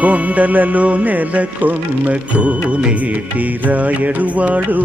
కొండలలో నెలకొన్న కోనేటి రాయడువాడు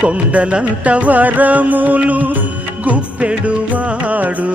కొండలంత వరములు గుప్పెడువాడు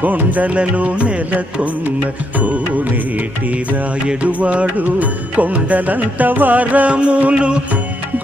కొండలలో నెలకొన్న కోనేటి రాయడువాడు కొండలంత వరములు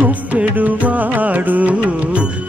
గుప్పెడువాడు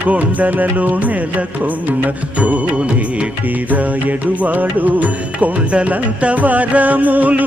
కొండలలో నెలకొన్న కోనేటి రాయడువాడు కొండలంత వరములు